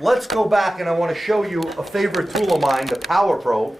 let's go back and I want to show you a favorite tool of mine, the Power Probe.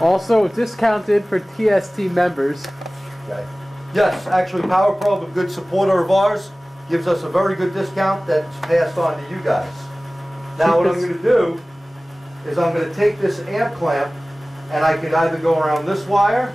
Also discounted for TST members. Okay. Yes, actually, Power Probe, a good supporter of ours, gives us a very good discount that's passed on to you guys. Now, what I'm gonna do is I'm gonna take this amp clamp and I can either go around this wire,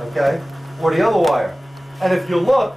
okay, or the other wire. And if you look,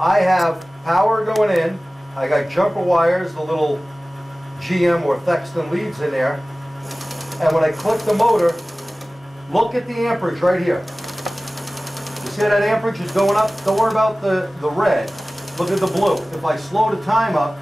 I have power going in, I got jumper wires, the little GM or Thexton leads in there. And when I click the motor, look at the amperage right here. You see that amperage is going up? Don't worry about the, the red. Look at the blue. If I slow the time up,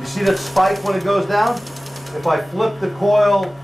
you see that spike when it goes down? If I flip the coil,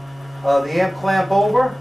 uh, the amp clamp over,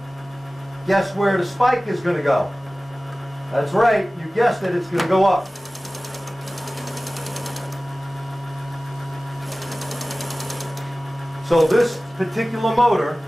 guess where the spike is gonna go? That's right, you guessed it, it's gonna go up. So this particular motor,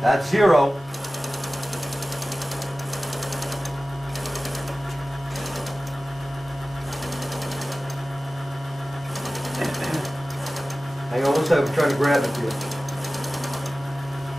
that's zero. One second, I'm trying to grab it here.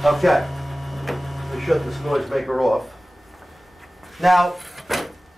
Okay. Me shut this noisemaker off. Now,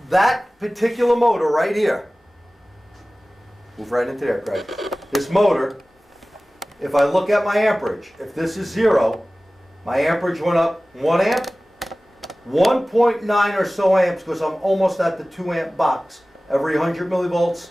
that particular motor right here, move right into there, Craig. This motor, if I look at my amperage, if this is zero, my amperage went up one amp, 1.9 or so amps, because I'm almost at the two amp box. Every 100 millivolts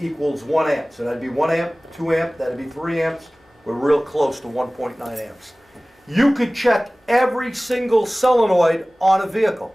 equals one amp. So that'd be one amp, two amp, that'd be three amps. We're real close to 1.9 amps. You could check every single solenoid on a vehicle.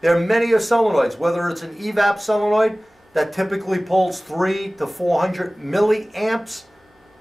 There are many of solenoids, whether it's an evap solenoid that typically pulls three to 400 milliamps,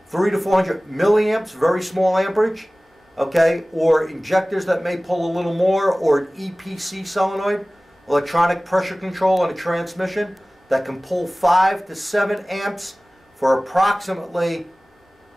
three to 400 milliamps, very small amperage, okay, or injectors that may pull a little more, or an EPC solenoid, electronic pressure control on a transmission that can pull five to seven amps for approximately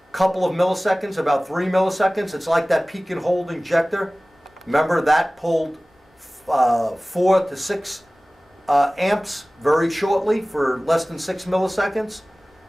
a couple of milliseconds, about three milliseconds. It's like that peak and hold injector. Remember that pulled uh, four to six uh, amps very shortly for less than six milliseconds.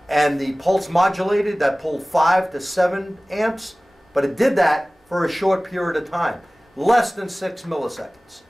And the pulse modulated that pulled five to seven amps, but it did that for a short period of time, less than six milliseconds.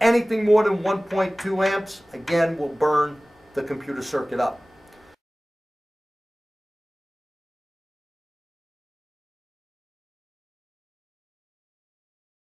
Anything more than 1.2 amps, again, will burn the computer circuit up.